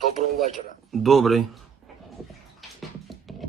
Доброго вечора. Добрий.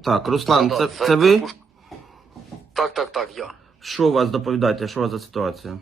Так, Руслан, це, це ви? Пуш- Так, так, так, я. Що у вас доповідаєте? Що у вас за ситуація?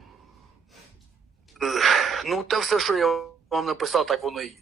Ну, те все, що я вам написав, так воно і є.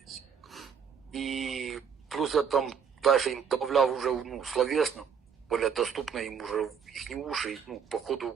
І плюс я там далі їм додавав вже ну, словесно, більш доступно їм вже в їхні уші. І, Ну, походу,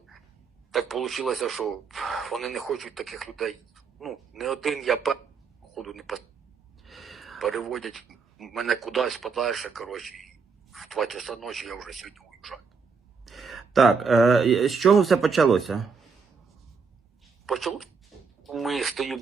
так вийшло, що вони не хочуть таких людей. Ну, не один я пе- походу не пос- переводять мене кудись подальше, коротше. В 2 часа ночі я вже сьогодні уїжджаю. Так, е, з чого все почалося? Почалось. Ми стоїмо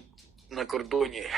на кордоні,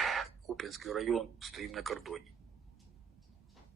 Куп'янський район, стоїмо на кордоні.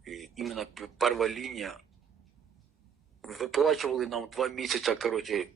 І іменно перша лінія. Виплачували нам два місяці, коротше,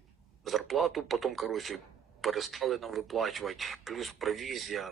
зарплату, потім, коротше, перестали нам виплачувати, плюс провізія,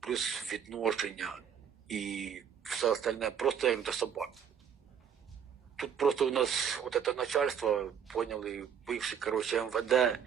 плюс відношення і все остальне, просто як до собак. Тут просто у нас от це начальство, поняли, бивши, коротше, МВД,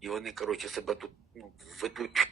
і вони, коротше, себе тут ну, ведуть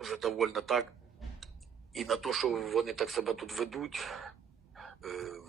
вже довольно так. І на те, що вони так себе тут ведуть,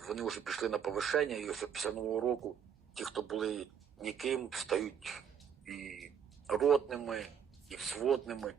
вони вже пішли на повишення, і ось після Нового року ті, хто були ніким, стають і ротними, і взводними.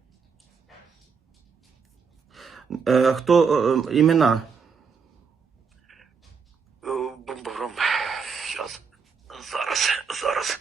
Е, хто е, імена? Е, Бум-бум. Щас. Зараз, зараз.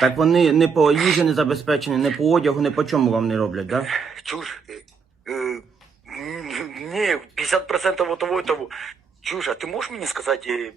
Так вони не по їжі не забезпечені, не по одягу, не по чому вам не роблять, да? Чуж? Е, е, Ні, 50% того і того. Чуж, а ти можеш мені сказати е,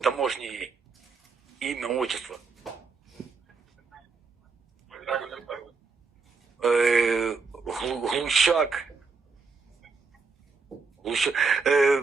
таможні ім'я, отчество? Е, Глу- Глущак. Глущак. Е,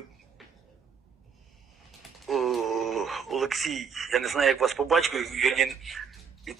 о, Олексій, я не знаю, як вас по батьку. Вірні,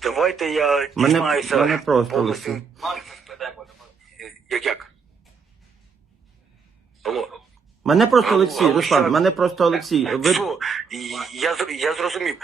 давайте я Мене- дізнаюся. мене просто повністю. Олексій. Е, Як як? Алло. Мене просто Олексій, Руслан, мене просто Олексій. Ви... Що? І Я, зр- я зрозумів.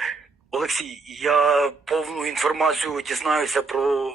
Олексій, я повну інформацію дізнаюся про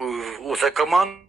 е, і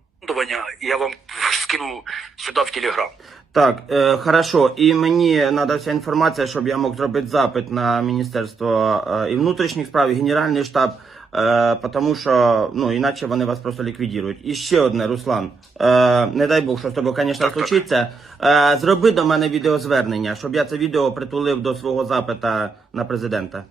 я вам скину сюди в Телеграм. Так, е, хорошо. І мені треба вся інформація, щоб я мог зробити запит на Міністерство е, і внутрішніх справ, і Генеральний штаб, е, тому що ну, іначе вони вас просто ліквідують. І ще одне, Руслан. Е, не дай Бог, що з тобою, звісно, случиться. Е, зроби до мене відеозвернення, щоб я це відео притулив до свого запита на президента.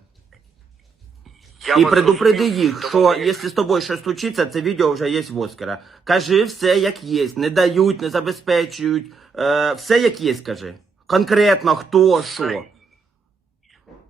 Я І вас предупреди зрозумів. їх, що якщо з тобою щось случиться, це відео вже є в Оскара. Кажи все як є, не дають, не забезпечують. Е, все як є, скажи. Конкретно хто, що.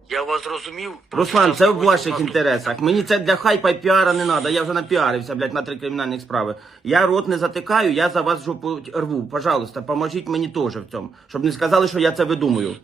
Я вас зрозумів. Руслан, це в ваших інтересах. Мені це для хайпа і піара не треба. Я вже напіарився, блядь, на три кримінальних справи. Я рот не затикаю, я за вас жопу рву. Пожалуйста, поможіть мені теж в цьому. Щоб не сказали, що я це видумую.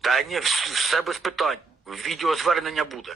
Та ні, вс- все без питань. Відеозвернення буде.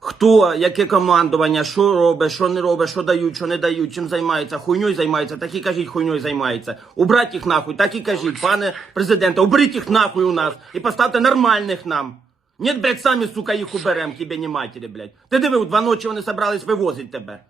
Хто, яке командування, що робить, що не робить, що дають, що не дають, чим займається, хуйньою займається, так і кажіть, хуйньою займається. Убрать їх нахуй, так і кажіть, пане президенте, уберіть їх нахуй у нас і поставте нормальних нам. Нет, блядь, самі, сука, їх уберем, тебе не матері, блядь. Ти диви, у два ночі вони собрались вивозити тебе.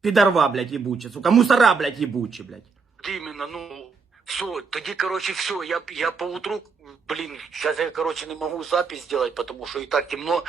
Підарва, блядь, їбуче, сука, мусора, блядь, їбучі, блядь. Іменно, ну, все, тоді, короче, все, я, я поутру, блин, сейчас я, короче, не могу запись сделать, потому что и так темно.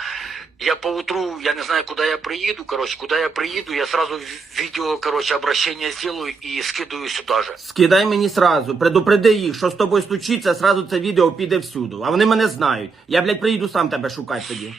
Я поутру, я не знаю, куда я приеду, короче, куда я приеду, я сразу ви- видео, короче, обращение сделаю и скидываю сюда же. Скидай мені сразу, предупреди їх, що з тобою стучиться, сразу це відео піде всюду. А вони мене знають. Я, блядь, приїду сам тебе шукати тоді.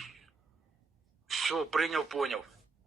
Все, принял, понял.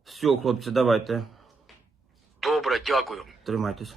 Все, хлопці, давайте. Добре, дякую. Тримайтесь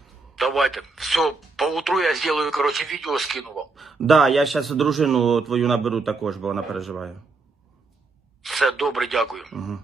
давайте. Все, поутру я сделаю, короче, видео скину вам. Да, я сейчас дружину твою наберу також, бо вона переживає. Все добре, дякую. Угу.